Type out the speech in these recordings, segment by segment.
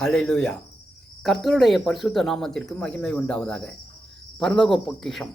ஹalleluya. கர்த்தருடைய பரிசுத்த நாமத்திற்கு மகிமை உண்டாவதாக. பரலோக பொக்கிஷம்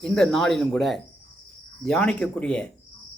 இந்த நாளிலும் கூட தியானிக்கக்கூடிய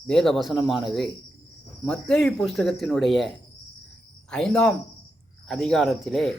வேத வசனமானது மத்தேவி புஸ்தகத்தினுடைய ஐந்தாம் அதிகாரத்திலே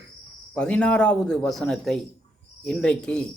பதினாறாவது வசனத்தை இன்றைக்கு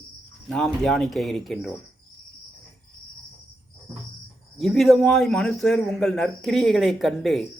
நாம் தியானிக்க இருக்கின்றோம். இவ்விதமாய் மனுஷர் உங்கள் நற்கிரியைகளைக் கண்டு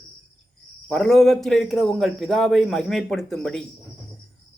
பரலோகத்தில் இருக்கிற உங்கள் பிதாவை மகிமைப்படுத்தும்படி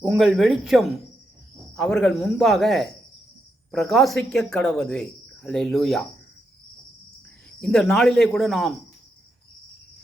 உங்கள் வெளிச்சம் அவர்கள் முன்பாக பிரகாசிக்க கடவது. அல்லேலூயா இந்த நாளிலே கூட நாம்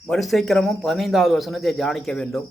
வரிசைக்கிரமம் பதினைந்தாவது வசனத்தை தியானிக்க வேண்டும்.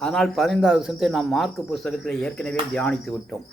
ஆனால் பதினைந்தாவது வசனத்தை நாம் மார்க்கு புஸ்தகத்தில் ஏற்கனவே தியானித்து விட்டோம்.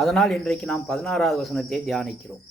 அதனால் இன்றைக்கு நாம் பதினாறாவது வசனத்தை தியானிக்கிறோம்.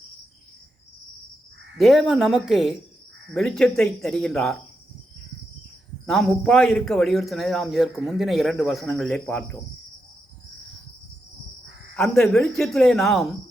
தேவன் நமக்கு வெளிச்சத்தை தருகின்றார். நாம் உப்பாய் இருக்க வலியுறுத்தினதை நாம் இதற்கு முந்தின இரண்டு வசனங்களிலே பார்த்தோம். அந்த வெளிச்சத்திலே நாம்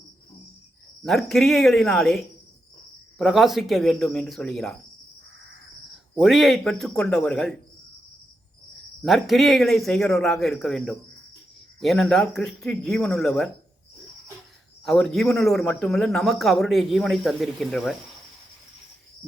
நற்கிரியைகளினாலே பிரகாசிக்க வேண்டும் என்று சொல்கிறார். ஒளியை பெற்றுக்கொண்டவர்கள் நற்கிரியைகளை செய்கிறவர்களாக இருக்க வேண்டும். ஏனென்றால் கிறிஸ்து ஜீவனுள்ளவர். அவர் ஜீவனுள்ளவர் மட்டுமல்ல நமக்கு அவருடைய ஜீவனை தந்திருக்கின்றவர்.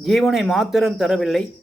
ஜீவனை மாத்திரம் தரவில்லை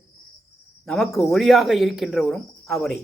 நமக்கு ஒளியாக இருக்கின்றவரும் அவரே.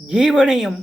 ஜீவனையும்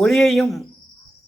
ஒளியையும்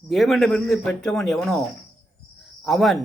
தேவனிடமிருந்து பெற்றவன் எவனோ அவன்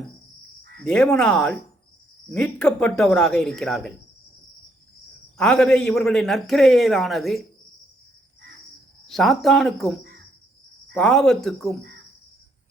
தேவனால் மீட்கப்பட்டவராக இருக்கிறார்கள். ஆகவே இவர்களுடைய நற்கிரையிலானது சாத்தானுக்கும் பாவத்துக்கும்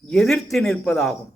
எதிர்த்து நிற்பதாகும்.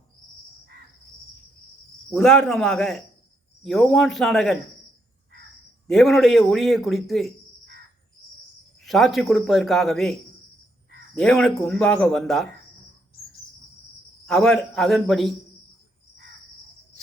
உதாரணமாக யோவான் ஸ்நாடகன் தேவனுடைய ஒளியை குறித்து சாட்சி கொடுப்பதற்காகவே தேவனுக்கு முன்பாக வந்தார். அவர் அதன்படி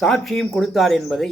சாட்சியும் கொடுத்தார் என்பதை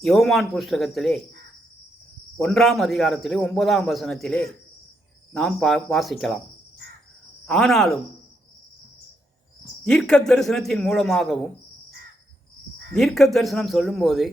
யோமான் புஸ்தகத்திலே ஒன்றாம் அதிகாரத்திலே ஒன்பதாம் வசனத்திலே நாம் பா வாசிக்கலாம். ஆனாலும் தீர்க்க தரிசனத்தின் மூலமாகவும் தீர்க்க தரிசனம் சொல்லும்போது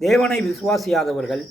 தேவனை விசுவாசியாதவர்கள்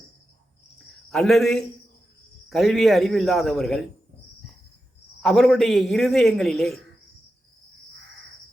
அல்லது கல்வி அறிவில்லாதவர்கள் அவர்களுடைய இருதயங்களிலே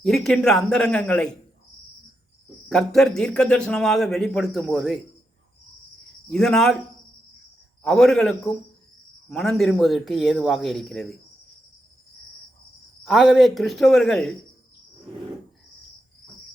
இருக்கின்ற அந்தரங்கங்களை கர்த்தர் தீர்க்க தரிசனமாக வெளிப்படுத்தும் போது இதனால் அவர்களுக்கும் மனம் திரும்புவதற்கு ஏதுவாக இருக்கிறது. ஆகவே கிறிஸ்தவர்கள்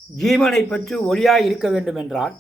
ஜீவனை பற்றி ஒளியாக இருக்க வேண்டுமென்றால்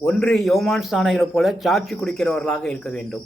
ஒன்று யோமான் ஸ்தானங்களைப் போல சாட்சி குடிக்கிறவர்களாக இருக்க வேண்டும்.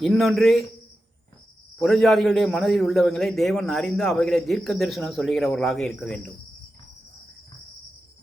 இன்னொன்று புறஜாதிகளுடைய மனதில் உள்ளவங்களை தேவன் அறிந்து அவைகளை தீர்க்க தரிசனம் சொல்லுகிறவர்களாக இருக்க வேண்டும்.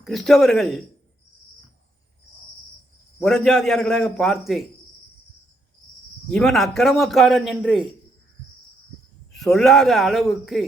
கிறிஸ்தவர்கள் புறஜாதியார்களாக பார்த்து இவன் அக்கிரமக்காரன் என்று சொல்லாத அளவுக்கு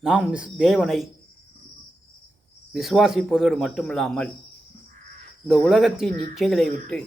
நாம் தேவனை விசுவாசிப்பதோடு மட்டுமில்லாமல் இந்த உலகத்தின் இச்சைகளை விட்டு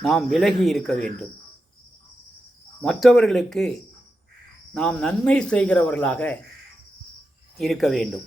நாம் விலகி இருக்க வேண்டும். மற்றவர்களுக்கு நாம் நன்மை செய்கிறவர்களாக இருக்க வேண்டும்.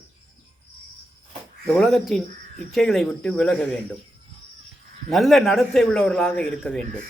இந்த உலகத்தின் இச்சைகளை விட்டு விலக வேண்டும். நல்ல நடத்தை உள்ளவர்களாக இருக்க வேண்டும்.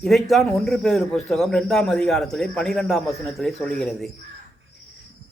இதைத்தான் ஒன்று பேர் புஸ்தகம் ரெண்டாம் அதிகாரத்திலே பனிரெண்டாம் வசனத்திலே சொல்கிறது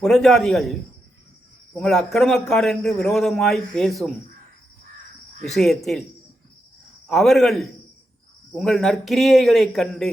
புறஜாதிகள் உங்கள் அக்கிரமக்காரர் என்று விரோதமாய் பேசும் விஷயத்தில் அவர்கள் உங்கள் நற்கிரியைகளைக் கண்டு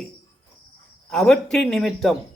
அவற்றின் நிமித்தம்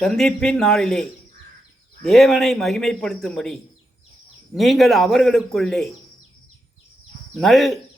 சந்திப்பின் நாளிலே தேவனை மகிமைப்படுத்தும்படி நீங்கள் அவர்களுக்குள்ளே நல்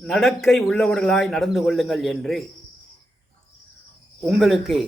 நடக்கை உள்ளவர்களாய் நடந்து கொள்ளுங்கள் என்று உங்களுக்கு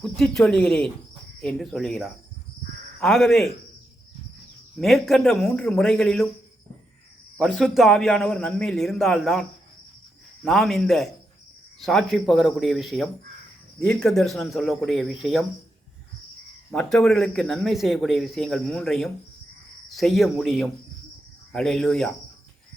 புத்தி சொல்லுகிறேன் என்று சொல்லுகிறார். ஆகவே மேற்கண்ட மூன்று முறைகளிலும் பரிசுத்த ஆவியானவர் நம்மில் இருந்தால்தான் நாம் இந்த சாட்சி பகரக்கூடிய விஷயம் தீர்க்க தரிசனம் சொல்லக்கூடிய விஷயம் மற்றவர்களுக்கு நன்மை செய்யக்கூடிய விஷயங்கள் மூன்றையும் செய்ய முடியும். அலையிலூயா.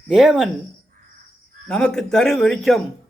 தேவன் நமக்கு தரு வெளிச்சம்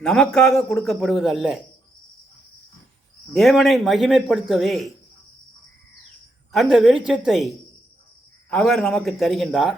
நமக்காக கொடுக்கப்படுவதல்ல. தேவனை மகிமைப்படுத்தவே அந்த வெளிச்சத்தை அவர் நமக்கு தருகின்றார்.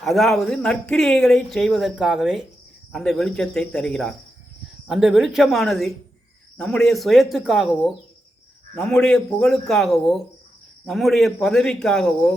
அதாவது நற்கிரியைகளை செய்வதற்காகவே அந்த வெளிச்சத்தை தருகிறார். அந்த வெளிச்சமானது நம்முடைய சுயத்துக்காகவோ நம்முடைய புகழுக்காகவோ நம்முடைய பதவிக்காகவோ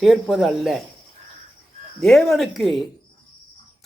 சேர்ப்பது அல்ல. தேவனுக்கு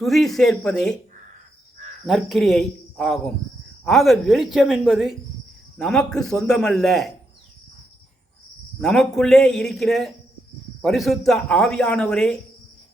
துதி சேர்ப்பதே நற்கிரியை ஆகும். ஆக வெளிச்சம் என்பது நமக்கு சொந்தமல்ல. நமக்குள்ளே இருக்கிற பரிசுத்த ஆவியானவரே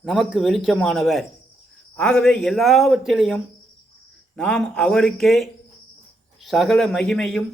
நமக்கு வெளிச்சமானவர். ஆகவே எல்லாவற்றிலையும் நாம் அவருக்கே சகல மகிமையும்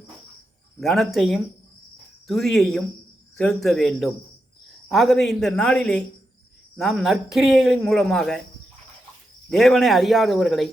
கனத்தையும் துதியையும் செலுத்த வேண்டும். ஆகவே இந்த நாளிலே நாம் நற்கிரியைகளின் மூலமாக தேவனை அறியாதவர்களை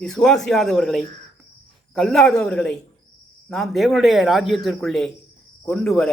விசுவாசியாதவர்களை கல்லாதவர்களை நாம் தேவனுடைய ராஜ்யத்திற்குள்ளே கொண்டு வர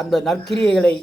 அந்த நற்கிரியைகளை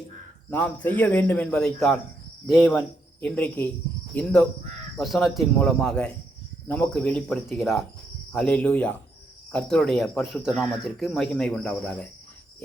நாம் செய்ய வேண்டும் என்பதைத்தான் தேவன் இன்றைக்கு இந்த வசனத்தின் மூலமாக நமக்கு வெளிப்படுத்துகிறார். அல்லேலூயா கர்த்தருடைய பரிசுத்த நாமத்திற்கு மகிமை உண்டாவதாக.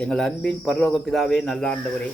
எங்கள் அன்பின் பரலோக பிதாவே நல்லாண்டவரே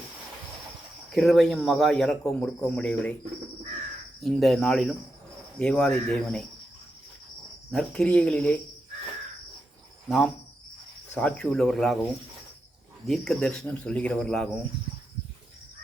கிருபையும் மகா இறக்கவும் முறுக்கவும் உடையவரே இந்த நாளிலும் தேவாதி தேவனே நற்கிரியைகளிலே நாம் சாட்சி உள்ளவர்களாகவும் தீர்க்க தரிசனம் சொல்லுகிறவர்களாகவும்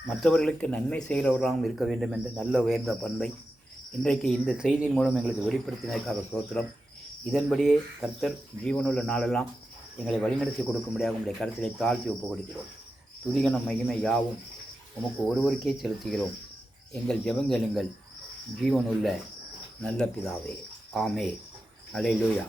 மற்றவர்களுக்கு நன்மை செய்கிறவர்களாகவும் இருக்க வேண்டும் என்ற நல்ல உயர்ந்த பண்பை இன்றைக்கு இந்த செய்தியின் மூலம் எங்களுக்கு வெளிப்படுத்தினதற்காக சோத்திரம் இதன்படியே கர்த்தர் ஜீவனுள்ள நாளெல்லாம் எங்களை வழிநடத்தி கொடுக்கும்படியாக உங்களுடைய கருத்திலே தாழ்த்தி ஒப்புக் கொடுக்கிறோம் துதிகன மகிமை யாவும் உமக்கு ஒருவருக்கே செலுத்துகிறோம். எங்கள் ஜெபங்கெழுங்கள் ஜீவனுள்ள நல்ல பிதாவே. ஆமே அலையிலூயா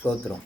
சோத்திரம்